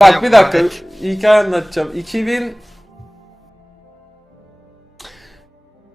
Bak bir dakika hikaye anlatacağım. 2000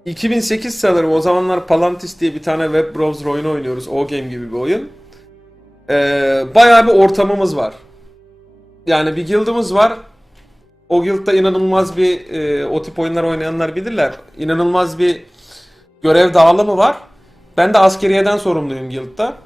2008 sanırım o zamanlar Palantir diye bir tane web browser oyunu oynuyoruz. O game gibi bir oyun. Ee, bayağı bir ortamımız var. Yani bir guild'ımız var. O guild'da inanılmaz bir e, o tip oyunlar oynayanlar bilirler. İnanılmaz bir görev dağılımı var. Ben de askeriyeden sorumluyum guild'da.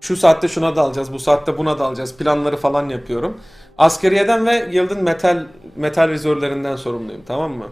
Şu saatte şuna dalacağız, bu saatte buna dalacağız. Planları falan yapıyorum. Askeriyeden ve guild'in metal metal vizörlerinden sorumluyum, tamam mı?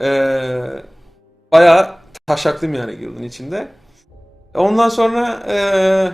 Ee, bayağı taşaklıyım yani guild'in içinde. Ondan sonra ee,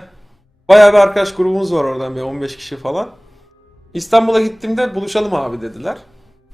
bayağı bir arkadaş grubumuz var oradan bir 15 kişi falan. İstanbul'a gittiğimde buluşalım abi dediler.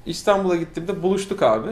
İstanbul'a gittiğimde buluştuk abi.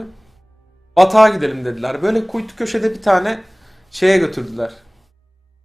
Batağa gidelim dediler. Böyle kuytu köşede bir tane şeye götürdüler.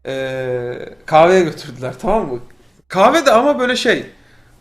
Ee, kahveye götürdüler tamam mı? Kahve de ama böyle şey.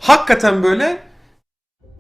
Hakikaten böyle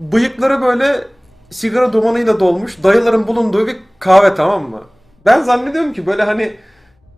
bıyıkları böyle sigara dumanıyla dolmuş dayıların bulunduğu bir kahve tamam mı? Ben zannediyorum ki böyle hani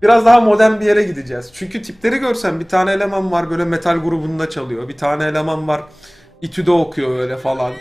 biraz daha modern bir yere gideceğiz. Çünkü tipleri görsen bir tane eleman var böyle metal grubunda çalıyor. Bir tane eleman var İTÜ'de okuyor böyle falan.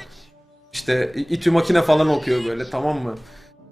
İşte İTÜ makine falan okuyor böyle tamam mı?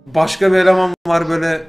Başka bir eleman var böyle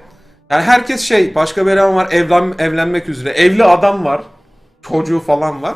yani herkes şey başka bir eleman var evlen, evlenmek üzere. Evli adam var. Çocuğu falan var.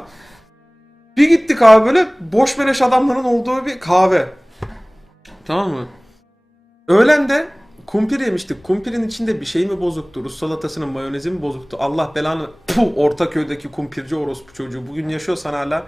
Bir gittik abi böyle boş beleş adamların olduğu bir kahve. Tamam mı? Öğlen de kumpir yemiştik. Kumpirin içinde bir şey mi bozuktu? Rus salatasının mayonezi mi bozuktu? Allah belanı. Puh, Ortaköy'deki kumpirci orospu çocuğu. Bugün yaşıyorsan hala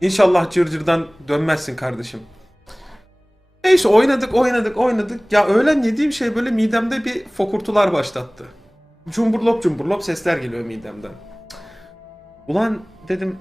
İnşallah cırcırdan dönmezsin kardeşim. Neyse oynadık oynadık oynadık. Ya öğlen yediğim şey böyle midemde bir fokurtular başlattı. Cumburlop cumburlop sesler geliyor midemden. Ulan dedim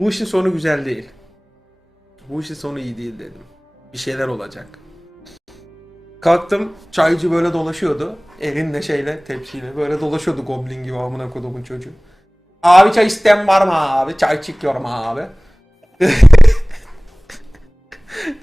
bu işin sonu güzel değil. Bu işin sonu iyi değil dedim. Bir şeyler olacak. Kalktım çaycı böyle dolaşıyordu. Elinde şeyle tepsiyle böyle dolaşıyordu goblin gibi amına kodumun çocuğu. Abi çay isteyen var mı abi? Çay çıkıyorum abi.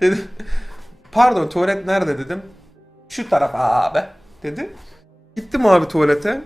dedim. Pardon tuvalet nerede dedim. Şu taraf abi dedi. Gittim abi tuvalete.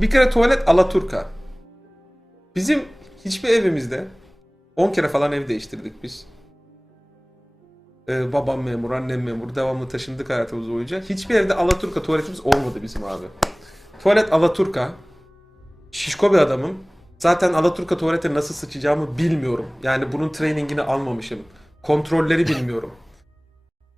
Bir kere tuvalet Alaturka. Bizim hiçbir evimizde 10 kere falan ev değiştirdik biz. Ee, babam memur, annem memur. Devamlı taşındık hayatımız boyunca. Hiçbir evde Alaturka tuvaletimiz olmadı bizim abi. Tuvalet Alaturka. Şişko bir adamım. Zaten Alaturka tuvalete nasıl sıçacağımı bilmiyorum. Yani bunun trainingini almamışım. Kontrolleri bilmiyorum.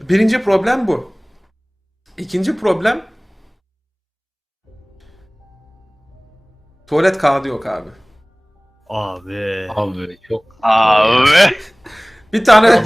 Birinci problem bu. İkinci problem tuvalet kağıdı yok abi. Abi. Abi çok Abi. Bir tane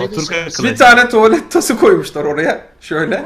bir tane tuvalet tası koymuşlar oraya. Şöyle.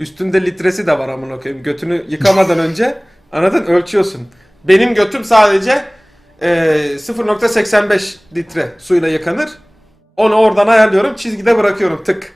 Üstünde litresi de var amına koyayım. Götünü yıkamadan önce anladın ölçüyorsun. Benim götüm sadece e, 0.85 litre suyla yıkanır. Onu oradan ayarlıyorum. Çizgide bırakıyorum tık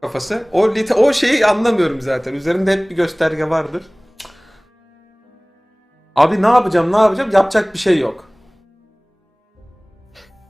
kafası. O litre o şeyi anlamıyorum zaten. Üzerinde hep bir gösterge vardır. Abi ne yapacağım ne yapacağım yapacak bir şey yok.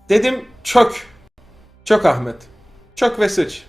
Dedim çök. Çök Ahmet. Çök ve sıç.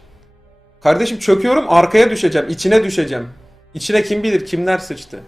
Kardeşim çöküyorum arkaya düşeceğim. içine düşeceğim. İçine kim bilir kimler sıçtı.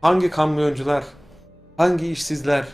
Hangi kamyoncular? Hangi işsizler?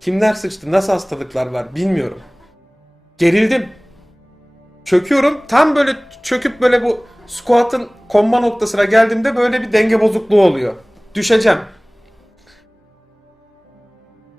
Kimler sıçtı? Nasıl hastalıklar var bilmiyorum. Gerildim. Çöküyorum. Tam böyle çöküp böyle bu squat'ın konma noktasına geldiğimde böyle bir denge bozukluğu oluyor. Düşeceğim.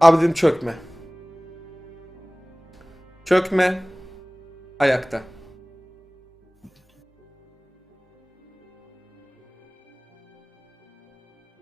Abi çökme. Çökme. Ayakta.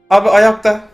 Abi ayakta.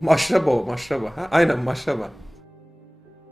Maşraba o maşraba. Ha? Aynen maşraba.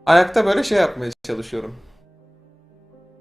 Ayakta böyle şey yapmaya çalışıyorum.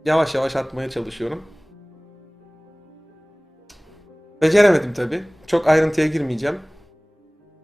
Yavaş yavaş atmaya çalışıyorum. Beceremedim tabi. Çok ayrıntıya girmeyeceğim.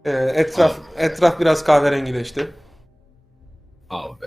Ee, etraf etraf biraz kahverengileşti. abi.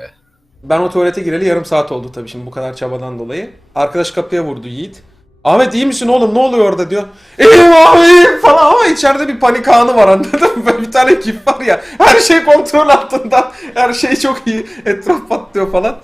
Ben o tuvalete gireli yarım saat oldu tabii şimdi bu kadar çabadan dolayı. Arkadaş kapıya vurdu Yiğit. Ahmet iyi misin oğlum ne oluyor orada diyor. İyiyim abi iyiyim falan ama içeride bir panik anı var anladın mı? Bir tane gif var ya her şey kontrol altında. Her şey çok iyi. Etraf patlıyor falan.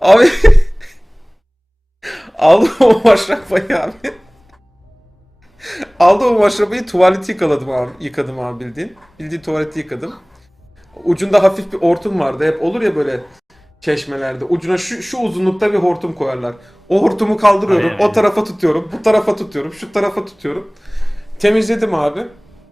Abi aldım o maşrapayı abi. Aldım o maşrapayı tuvaleti yıkaladım abi. Yıkadım abi bildiğin. Bildiğin tuvaleti yıkadım. Ucunda hafif bir hortum vardı. Hep olur ya böyle çeşmelerde. Ucuna şu, şu uzunlukta bir hortum koyarlar. O hortumu kaldırıyorum. Aynen. O tarafa tutuyorum. Bu tarafa tutuyorum. Şu tarafa tutuyorum. Temizledim abi.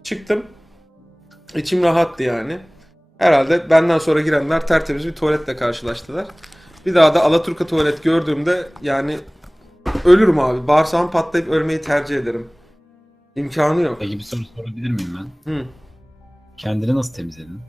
Çıktım. İçim rahattı yani. Herhalde benden sonra girenler tertemiz bir tuvaletle karşılaştılar. Bir daha da Alaturka tuvalet gördüğümde yani ölürüm abi. Bağırsağım patlayıp ölmeyi tercih ederim. İmkanı yok. Peki bir soru sorabilir miyim ben? Hı. Kendini nasıl temizledin?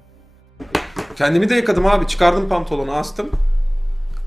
Kendimi de yıkadım abi. Çıkardım pantolonu astım.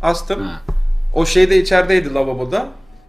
Astım. Ha. O şey de içerideydi lavaboda.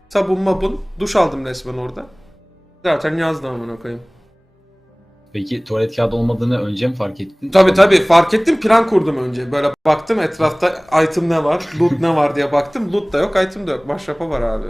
Sabun mabun. Duş aldım resmen orada. Zaten yazdım amına koyayım. Peki tuvalet kağıdı olmadığını önce mi fark ettin? Tabi tabi fark ettim plan kurdum önce. Böyle baktım etrafta item ne var, loot ne var diye baktım. Loot da yok, item de yok. Maşrapa var abi.